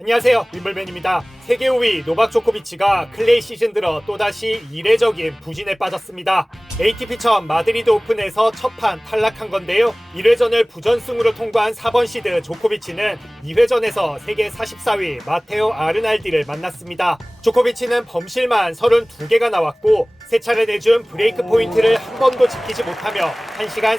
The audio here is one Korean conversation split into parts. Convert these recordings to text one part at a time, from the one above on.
안녕하세요. 윈블맨입니다 세계 5위 노박 조코비치가 클레이 시즌 들어 또다시 이례적인 부진에 빠졌습니다. ATP 처음 마드리드 오픈에서 첫 판 탈락한 건데요. 1회전을 부전승으로 통과한 4번 시드 조코비치는 2회전에서 세계 44위 마테오 아르날디를 만났습니다. 조코비치는 범실만 32개가 나왔고 세 차례 내준 브레이크 포인트를 한 번도 지키지 못하며 1시간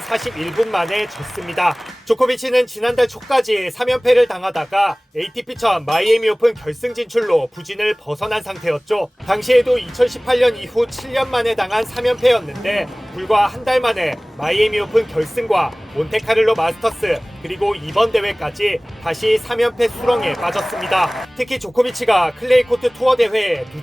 41분 만에 졌습니다. 조코비치는 지난달 초까지 3연패를 당하다가 ATP 천 마이애미 오픈 결승 진출로 부진을 벗어난 상태였죠. 당시에도 2018년 이후 7년 만에 당한 3연패였는데 불과 한 달 만에 마이애미 오픈 결승과 몬테카를로 마스터스 그리고 이번 대회까지 다시 3연패 수렁에 빠졌습니다. 특히 조코비치가 클레이 코트 투어 대회에 두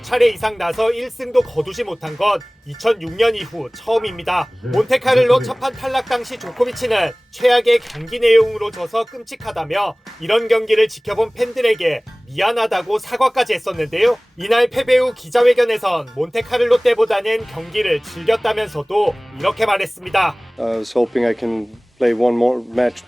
차례 이상 나서 1승도 거두지 못한 건 2006년 이후 처음입니다. 몬테카를로 첫판 탈락 당시 조코비치는 최악의 경기 내용으로 져서 끔찍하다며 이런 경기를 지켜본 팬들에게 미안하다고 사과까지 했었는데요. 이날 패배 후 기자회견에선 몬테카를로 때보다는 경기를 즐겼다면서도 이렇게 말했습니다. I was hoping I can play one more match,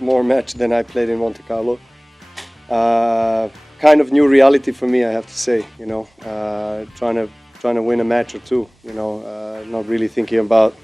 more match than I played in Monte Carlo. Uh, kind of new reality for me, I have to say. You know, uh, trying to trying to win a match or two. You know, uh, not really thinking about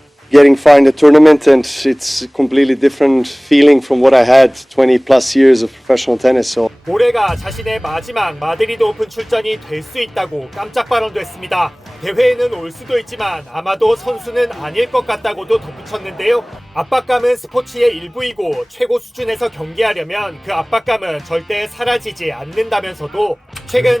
getting far in the tournament, and it's a completely different feeling from what I had 20 plus years of professional tennis. So 올해가 자신의 마지막 마드리드 오픈 출전이 될 수 있다고 깜짝 발언도 했습니다. 대회에는 올 수도 있지만 아마도 선수는 아닐 것 같다고도 덧붙였는데요. 압박감은 스포츠의 일부이고 최고 수준에서 경기하려면 그 압박감은 절대 사라지지 않는다면서도 최근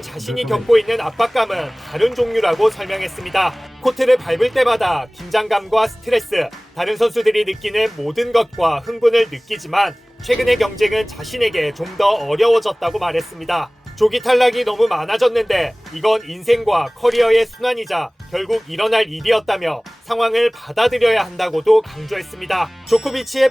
자신이 겪고 있는 압박감은 다른 종류라고 설명했습니다. 코트를 밟을 때마다 긴장감과 스트레스, 다른 선수들이 느끼는 모든 것과 흥분을 느끼지만 최근의 경쟁은 자신에게 좀 더 어려워졌다고 말했습니다. 조기 탈락이 너무 많아졌는데 이건 인생과 커리어의 순환이자 결국 일어날 일이었다며 상황을 받아들여야 한다고도 강조했습니다. 조코비치의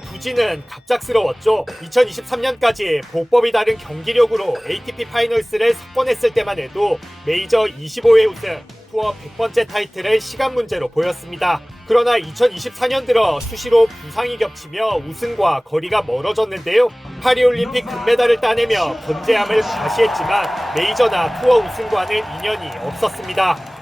부진은 갑작스러웠죠. 2023년까지 보법이 다른 경기력으로 ATP 파이널스를 석권했을 때만 해도 메이저 25회 우승, 투어 100번째 타이틀을 시간 문제로 보였습니다. 그러나 2024년 들어 수시로 부상이 겹치며 우승과 거리가 멀어졌는데요. 파리올림픽 금메달을 따내며 건재함을 과시했지만 메이저나 투어 우승과는 인연이 없었습니다.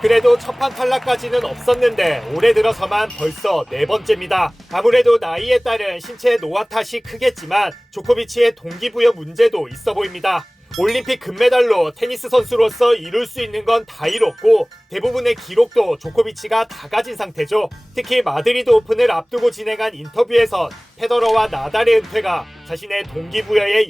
그래도 첫판 탈락까지는 없었는데 올해 들어서만 벌써 네 번째입니다. 아무래도 나이에 따른 신체 노화 탓이 크겠지만 조코비치의 동기부여 문제도 있어 보입니다. 올림픽 금메달로 테니스 선수로서 이룰 수 있는 건 다 이뤘고 대부분의 기록도 조코비치가 다 가진 상태죠. 특히 마드리드 오픈을 앞두고 진행한 인터뷰에선 페더러와 나달의 은퇴가 자신의 동기부여에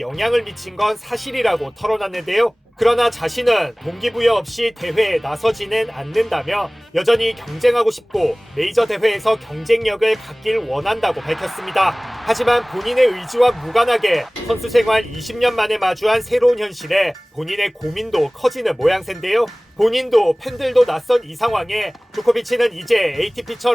영향을 미친 건 사실이라고 털어놨는데요. 그러나 자신은 동기부여 없이 대회에 나서지는 않는다며 여전히 경쟁하고 싶고 메이저 대회에서 경쟁력을 갖길 원한다고 밝혔습니다. 하지만 본인의 의지와 무관하게 선수 생활 20년 만에 마주한 새로운 현실에 본인의 고민도 커지는 모양새인데요. 본인도 팬들도 낯선 이 상황에 조코비치는 이제 ATP 첫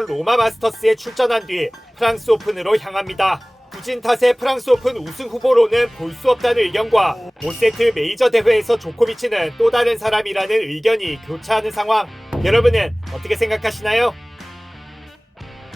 로마 마스터스에 출전한 뒤 프랑스 오픈으로 향합니다. 부진 탓에 프랑스 오픈 우승 후보로는 볼 수 없다는 의견과 5세트 메이저 대회에서 조코비치는 또 다른 사람이라는 의견이 교차하는 상황. 여러분은 어떻게 생각하시나요?